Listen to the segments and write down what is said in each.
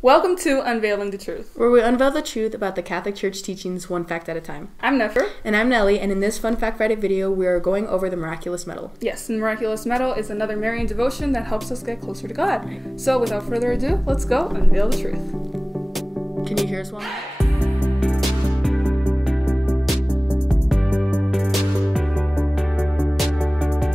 Welcome to Unveiling the Truth. where we unveil the truth about the Catholic Church teachings one fact at a time. I'm Nefer. And I'm Nellie, and in this Fun Fact Friday video, we are going over the miraculous medal. Yes, the Miraculous Medal is another Marian devotion that helps us get closer to God. So, without further ado, let's go unveil the truth. Can you hear us well?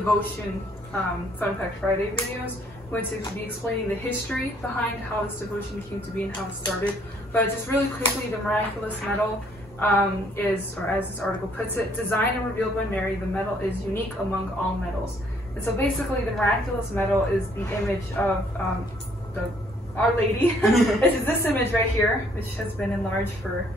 Devotion um, Fun Fact Friday videos, I'm going to be explaining the history behind how this devotion came to be and how it started. But just really quickly, the miraculous medal um, is, or as this article puts it, designed and revealed by Mary, the medal is unique among all medals. And so basically, the miraculous medal is the image of um, the Our Lady. this is this image right here, which has been enlarged for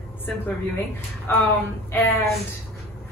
simpler viewing. Um, and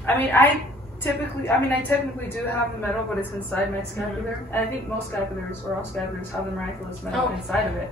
I mean, I typically, I mean, I technically do have the medal, but it's inside my scapular. And I think most scapulars, or all scapulars, have the miraculous medal Oh. inside of it.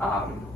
Um,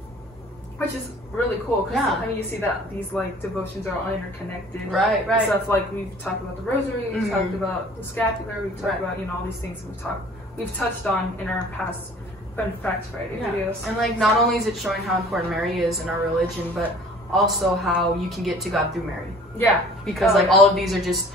which is really cool because Yeah. I mean, you see that these like devotions are all interconnected. Right, right. Stuff like we've talked about the rosary, we've Mhm. talked about the scapular, we've talked Right. about you know all these things we've talked, we've touched on in our past Fun Facts Friday Yeah. videos. And like, not only is it showing how important Mary is in our religion, but also how you can get to God through Mary. yeah, Because Oh, like yeah. all of these are just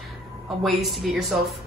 ways to get yourself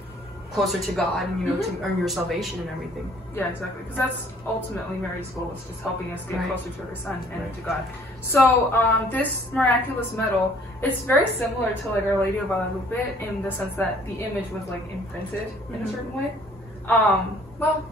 closer to God, and you know, to earn your salvation and everything. Yeah, exactly. Because that's ultimately Mary's goal is just helping us get Right. closer to her son and Right. to God. So um, this miraculous medal, it's very similar to like Our Lady of Guadalupe in the sense that the image was like imprinted in a Mhm. certain way. Um, well,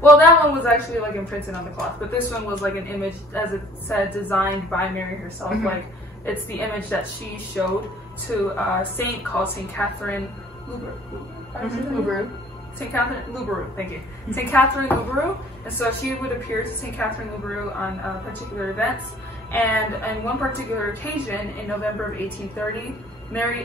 well, that one was actually like imprinted on the cloth, but this one was like an image, as it said, designed by Mary herself. Mhm. Like it's the image that she showed to a saint called Saint Catherine Luber. how do you say that? Uberu. St. Catherine Luberu, thank you. St. Catherine Luberu, and so she would appear to St. Catherine Luberu on uh, particular events. And on one particular occasion, in November of 1830, Mary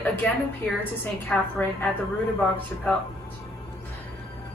again appeared to St. Catherine at the Rue du Bac Chapelle.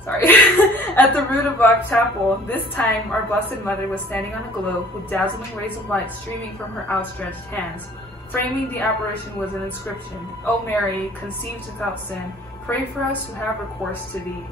Sorry, at the Bac Chapel. This time, our Blessed Mother was standing on a globe with dazzling rays of light streaming from her outstretched hands. Framing the apparition was an inscription: "O Mary, conceived without sin, pray for us who have recourse to thee."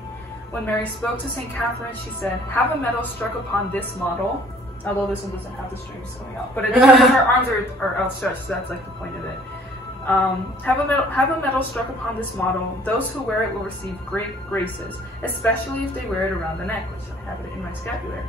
When Mary spoke to St. Catherine, she said, Have a medal struck upon this model. Although this one doesn't have the strings coming out, but it, her arms are, are outstretched, so that's like the point of it. Um, have, a medal, have a medal struck upon this model. Those who wear it will receive great graces, especially if they wear it around the neck, which I have it in my scapular.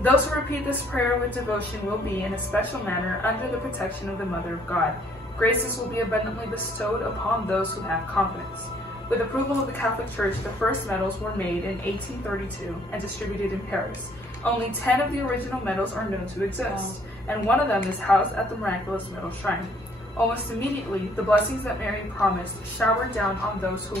Those who repeat this prayer with devotion will be, in a special manner, under the protection of the Mother of God. Graces will be abundantly bestowed upon those who have confidence. With approval of the Catholic Church, the first medals were made in 1832 and distributed in Paris. Only 10 of the original medals are known to exist, and one of them is housed at the Miraculous Medal Shrine. Almost immediately, the blessings that Mary promised showered down on those who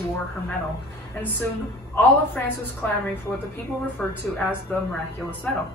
wore her medal, and soon all of France was clamoring for what the people referred to as the Miraculous Medal.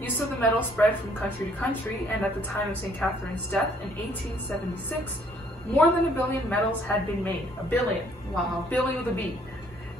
Use of the medal spread from country to country, and at the time of St. Catherine's death in 1876, more than a billion medals had been made. A billion. Wow. Billion with a B.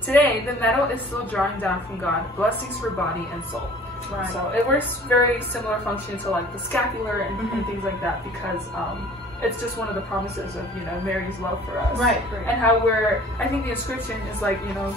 Today, the medal is still drawing down from God blessings for body and soul. Right. So it works very similar function to like the scapular and, and Mhm. things like that because um, it's just one of the promises of you know Mary's love for us. Right, right. And how we're I think the inscription is like you know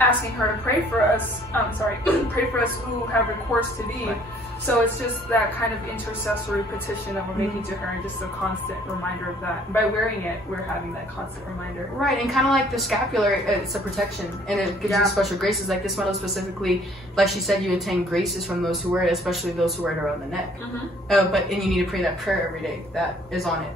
asking her to pray for us. I'm sorry, pray for us who have recourse to thee. Right. So it's just that kind of intercessory petition that we're Mm-hmm. making to her, and just a constant reminder of that. By wearing it, we're having that constant reminder. Right, and kind of like the scapular, it's a protection, and it gives Yeah. you special graces. Like this medal specifically, like she said, you attain graces from those who wear it, especially those who wear it around the neck. Mm-hmm. Uh, but and you need to pray that prayer every day that is on it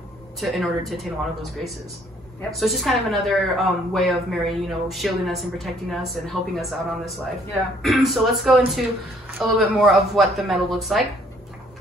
to in order to attain a lot of those graces. Yep. So it's just kind of another um, way of Mary, you know, shielding us and protecting us and helping us out on this life. Yeah. so let's go into a little bit more of what the medal looks like.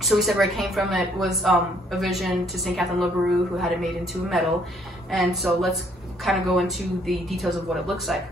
So we said where it came from. It was um, a vision to Saint Catherine Labourou, who had it made into a medal. And so let's kind of go into the details of what it looks like.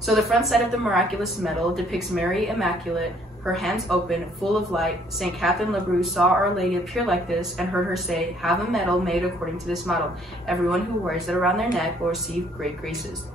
So the front side of the miraculous medal depicts Mary Immaculate, her hands open, full of light. Saint Catherine Labourou saw Our Lady appear like this and heard her say, "Have a medal made according to this model. Everyone who wears it around their neck will receive great graces."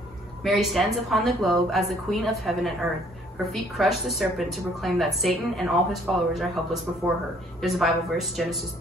Mary stands upon the globe as the Queen of heaven and earth. Her feet crush the serpent to proclaim that Satan and all his followers are helpless before her. There's a Bible verse, Genesis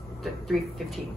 3:15.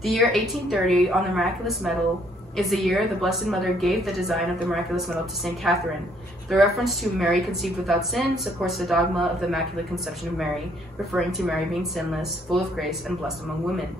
The year 1830, on the miraculous medal, is the year the Blessed Mother gave the design of the miraculous medal to St. Catherine. The reference to Mary conceived without sin supports the dogma of the Immaculate Conception of Mary, referring to Mary being sinless, full of grace, and blessed among women.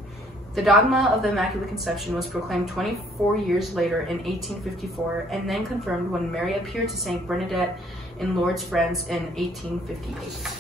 The dogma of the Immaculate Conception was proclaimed 24 years later in 1854 and then confirmed when Mary appeared to St. Bernadette in Lourdes, France in 1858.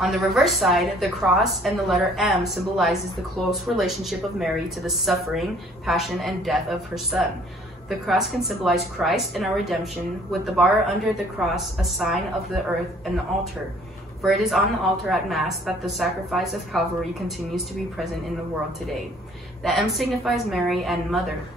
On the reverse side, the cross and the letter M symbolizes the close relationship of Mary to the suffering, passion, and death of her son. The cross can symbolize Christ and our redemption, with the bar under the cross a sign of the earth and the altar. For it is on the altar at Mass that the sacrifice of Calvary continues to be present in the world today. The M signifies Mary and Mother.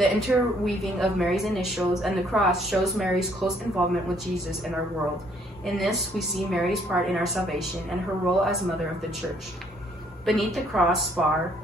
The interweaving of Mary's initials and the cross shows Mary's close involvement with Jesus in our world. In this, we see Mary's part in our salvation and her role as Mother of the Church. Beneath the cross bar,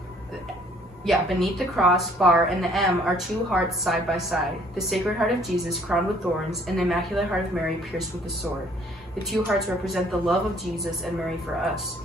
yeah, beneath the cross bar and the M are two hearts side by side the Sacred Heart of Jesus crowned with thorns, and the Immaculate Heart of Mary pierced with a sword. The two hearts represent the love of Jesus and Mary for us.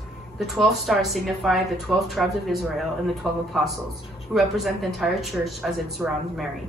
The twelve stars signify the twelve tribes of Israel and the twelve apostles, who represent the entire church as it surrounds Mary.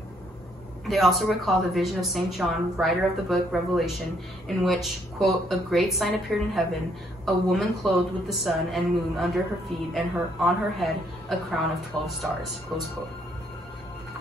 They also recall the vision of St. John, writer of the book Revelation, in which, quote, a great sign appeared in heaven, a woman clothed with the sun and moon under her feet, and her on her head a crown of twelve stars, close quote.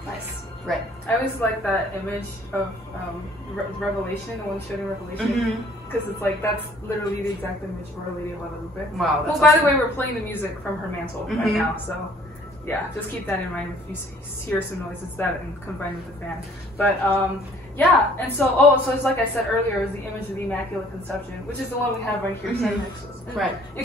Nice. Right. I always like that image of um, Re- Revelation, the one showed in Revelation, Mm-hmm. because it's like that's literally the exact image of Our Lady of Guadalupe. Wow. Well, That's by the way, we're playing the music from her mantle right Mhm. now, so yeah, just keep that in mind if you s- hear some noise. It's that and combined with the fan. But um, yeah, and so oh, so it's like I said earlier, is the image of the Immaculate Conception, which is the one we have right here. Mhm. sitting next to us. And Right. You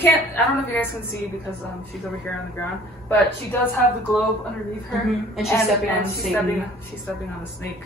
can't. I don't know if you guys can see because um, she's over here on the ground, but she does have the globe underneath her, Mhm. And she's stepping on she's stepping. She's stepping on a snake.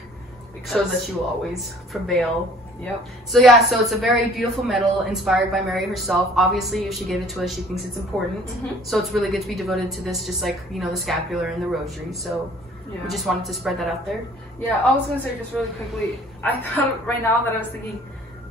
Because, Shows that she will always prevail. Yep. So yeah, so it's a very beautiful medal inspired by Mary herself. Obviously, if she gave it to us, she thinks it's important. Mhm. So it's really good to be devoted to this, just like you know the scapular and the rosary. So Yeah. we just wanted to spread that out there. Yeah, I was gonna say just really quickly. I thought right now that I was thinking,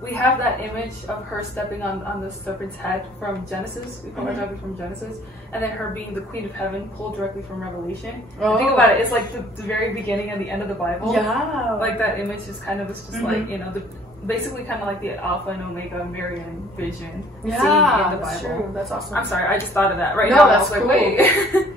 we have that image of her stepping on on the serpent's head from Genesis. We call Mhm. directly from Genesis, and then her being the queen of heaven, pulled directly from Revelation. Oh. Think about it; it's like the, the very beginning and the end of the Bible. Yeah. Like that image is kind of it's just Mhm. like you know the basically kind of like the Alpha and Omega Marian vision yeah, seen in the that's Bible. true. That's awesome. I'm sorry, I just thought of that right No, now. I that's cool. like, wait.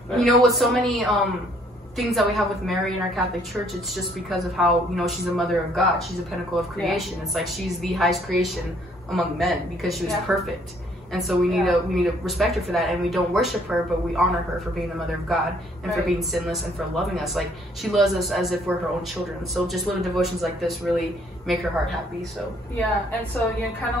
But- you know, with so many um things that we have with Mary in our Catholic Church, it's just because of how you know she's a mother of God. She's a pinnacle of creation. It's like she's the highest creation among men because she was Yeah. perfect. And so we need Yeah. to we need to respect her for that, and we don't worship her, but we honor her for being the mother of God and for being sinless and for loving us. Like she loves us as if we're her own children. So just little devotions like this really make her heart happy. So Yeah, and so you know, kind of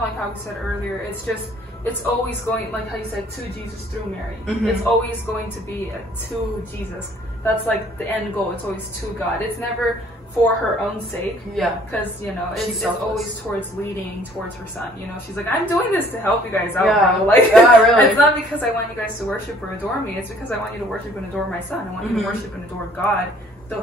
like how we said earlier, it's just it's always going like how you said to Jesus through Mary. Mhm. It's always going to be to Jesus. That's like the end goal. It's always to God. It's never for her own sake yeah, because you know it's, it's always towards leading towards her son. You know, she's like, I'm doing this to help you guys out. Yeah. bro." Like, Yeah, really. it's not because I want you guys to worship or adore me. It's because I want you to worship and adore my son. I want you Mhm. to worship and adore God, the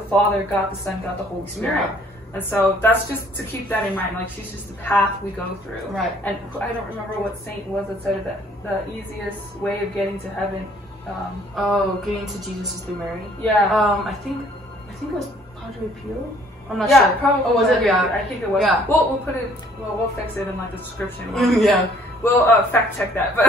Father, God, the Son, God, the Holy Spirit. Yeah. And so that's just to keep that in mind. Like she's just the path we go through. right. And I don't remember what saint was that said that the easiest way of getting to heaven. Um, Oh, getting to Jesus is through Mary. yeah. Um, I think I think it was Padre Pio. I'm not yeah, sure. probably. Oh, was it? Yeah. I think it was. Yeah. We'll, we'll put it. Well, we'll fix it in like the description. yeah. We'll uh, fact check that. But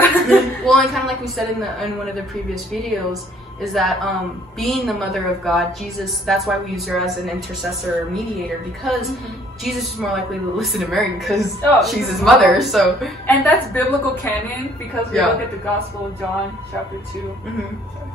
well, and kind of like we said in the in one of the previous videos, is that um, being the mother of God, Jesus. That's why we use her as an intercessor or mediator because Jesus is more likely to listen to Mary because Mm-hmm. Oh, she's his mother. So. and that's biblical canon because we Yeah. look at the Gospel of John, chapter two. hmm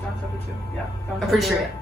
John chapter two. Yeah. John I'm pretty chapter- sure.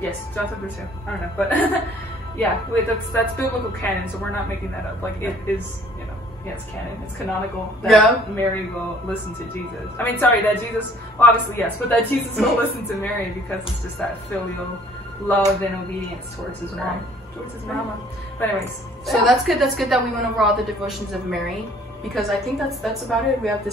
Yes, John chapter two. I don't know, but yeah, wait, that's that's biblical canon, so we're not making that up. Like it is, you know, yeah, it's canon, it's canonical that Yeah. Mary will listen to Jesus. I mean, sorry, that Jesus, well, obviously yes, but that Jesus will listen to Mary because it's just that filial love and obedience towards his mom, towards his mama. But anyways, So yeah. that's good. That's good that we went over all the devotions of Mary because I think that's that's about it. We have the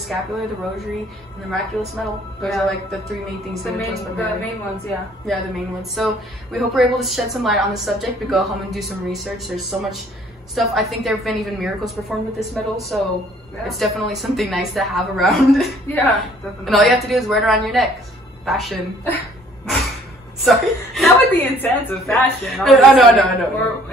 scapular, the rosary, and the miraculous medal. Those Yeah. are like the three main things the main the main ones, yeah. Yeah, the main ones. So we hope we're able to shed some light on the subject, but go home and do some research. There's so much stuff. I think there have been even miracles performed with this medal, so Yeah, it's definitely something nice to have around. yeah definitely. and all you have to do is wear it around your neck. Fashion. Sorry. Not with the intent of fashion. I know, I know, I know, Or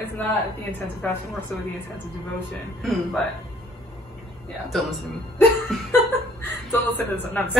it's not the intent of fashion, more so with the intent of devotion. Hmm. But yeah. Don't listen to me. Don't listen to this. I'm not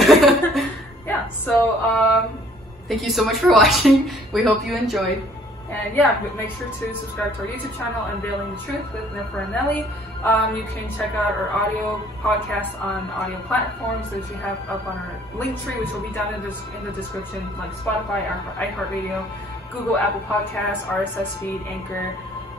yeah. So um, Thank you so much for watching. We hope you enjoyed. And yeah, but make sure to subscribe to our YouTube channel, Unveiling the Truth with Nefer and Nellie. Um, you can check out our audio podcast on audio platforms that we have up on our link tree, which will be down in, the in the description, like Spotify, iHeartRadio, Google, Apple Podcasts, RSS feed, Anchor.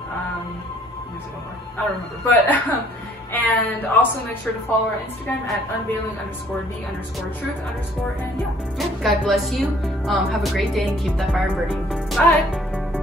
Um, one more. I don't remember, but and also make sure to follow our Instagram at unveiling underscore the underscore truth underscore and yeah. God bless you. Um, have a great day and keep that fire burning. Bye.